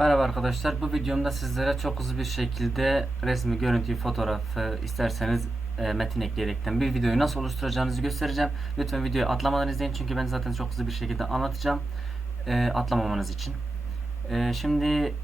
Merhaba arkadaşlar. Bu videomda sizlere çok hızlı bir şekilde resmi, görüntüyü, fotoğrafı isterseniz e, metin ekleyerekten bir videoyu nasıl oluşturacağınızı göstereceğim. Lütfen videoyu atlamadan izleyin çünkü ben zaten çok hızlı bir şekilde anlatacağım. E, atlamamanız için. E, şimdi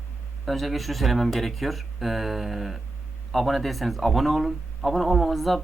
öncelikle şunu söylemem gerekiyor. E, abone değilseniz abone olun. Abone olmamanız da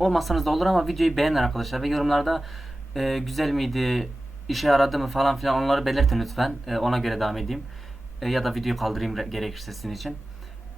olmazsanız da olur ama videoyu beğenin arkadaşlar ve yorumlarda e, güzel miydi, işe yaradı mı falan filan onları belirtin lütfen. E, ona göre devam edeyim. E, ya da videoyu kaldırayım re- gerekirse sizin için.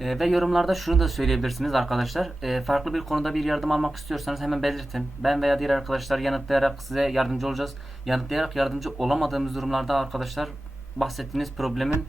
E, ve yorumlarda şunu da söyleyebilirsiniz arkadaşlar. E, farklı bir konuda bir yardım almak istiyorsanız hemen belirtin. Ben veya diğer arkadaşlar yanıtlayarak size yardımcı olacağız. Yanıtlayarak yardımcı olamadığımız durumlarda arkadaşlar bahsettiğiniz problemin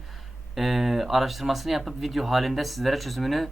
e, araştırmasını yapıp video halinde sizlere çözümünü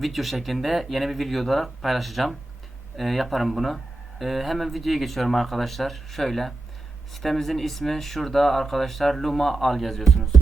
video şeklinde yeni bir video olarak paylaşacağım. E, yaparım bunu. E, hemen videoya geçiyorum arkadaşlar. Şöyle. Sitemizin ismi şurada arkadaşlar Luma al yazıyorsunuz.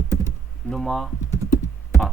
Luma al.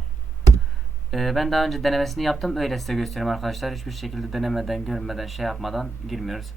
Ee, ben daha önce denemesini yaptım. Öyle size göstereyim arkadaşlar. Hiçbir şekilde denemeden, görmeden, şey yapmadan girmiyoruz.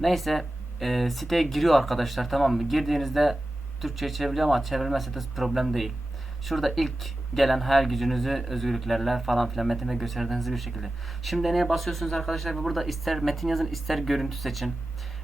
Neyse. E, siteye giriyor arkadaşlar tamam mı? Girdiğinizde Türkçe çevriliyor ama çevrilmezse de problem değil. Şurada ilk gelen hayal gücünüzü özgürlüklerle falan filan metinde gösterdiğiniz bir şekilde. Şimdi deneye basıyorsunuz arkadaşlar ve burada ister metin yazın ister görüntü seçin.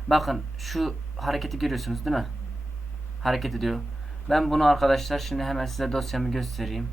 Bakın şu hareketi görüyorsunuz değil mi? Hareket ediyor. Ben bunu arkadaşlar şimdi hemen size dosyamı göstereyim.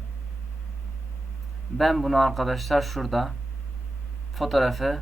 Ben bunu arkadaşlar şurada fotoğrafı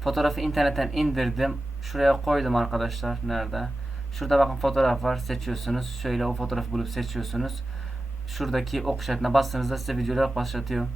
fotoğrafı internetten indirdim. Şuraya koydum arkadaşlar. Nerede? Şurada bakın fotoğraf var. Seçiyorsunuz. Şöyle o fotoğrafı bulup seçiyorsunuz. Şuradaki ok işaretine bastığınızda size video olarak başlatıyor.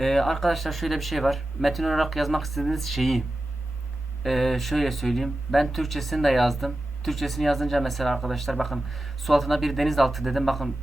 Ee, arkadaşlar şöyle bir şey var. Metin olarak yazmak istediğiniz şeyi ee, şöyle söyleyeyim. Ben Türkçesini de yazdım. Türkçesini yazınca mesela arkadaşlar bakın su altına bir denizaltı dedim. Bakın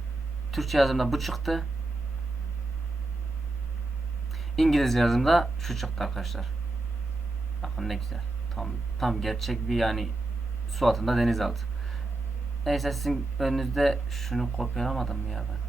Türkçe yazımda bu çıktı. İngilizce yazımda şu çıktı arkadaşlar. Bakın ne güzel. Tam tam gerçek bir yani su altında denizaltı. Neyse sizin önünüzde şunu kopyalamadım mı ya ben?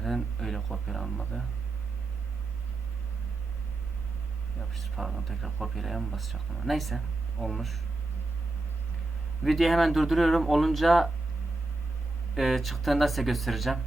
Neden öyle kopyalanmadı? Yapıştır pardon tekrar kopyalaya mı basacaktım? Neyse olmuş. Videoyu hemen durduruyorum. Olunca e, çıktığında size göstereceğim.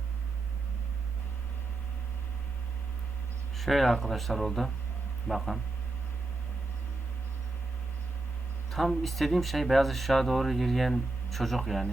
Şöyle arkadaşlar oldu. Bakın. Tam istediğim şey beyaz ışığa doğru yürüyen çocuk yani.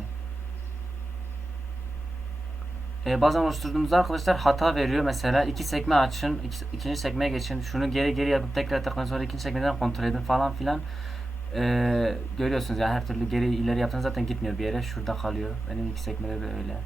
E, bazen oluşturduğumuzda arkadaşlar hata veriyor. Mesela iki sekme açın, iki, ikinci sekmeye geçin. Şunu geri geri yapıp tekrar tekrar sonra ikinci sekmeden kontrol edin falan filan. E, görüyorsunuz yani her türlü geri ileri yaptığınız zaten gitmiyor bir yere. Şurada kalıyor. Benim iki sekmede de öyle.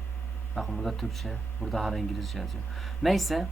Bakın burada Türkçe, burada hala İngilizce yazıyor. Neyse.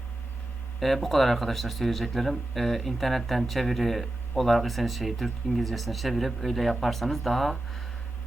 E, bu kadar arkadaşlar söyleyeceklerim. E, internetten çeviri olarak istediğiniz şeyi Türk İngilizcesine çevirip öyle yaparsanız daha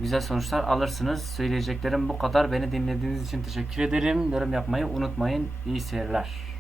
güzel sonuçlar alırsınız. Söyleyeceklerim bu kadar. Beni dinlediğiniz için teşekkür ederim. Yorum yapmayı unutmayın. İyi seyirler.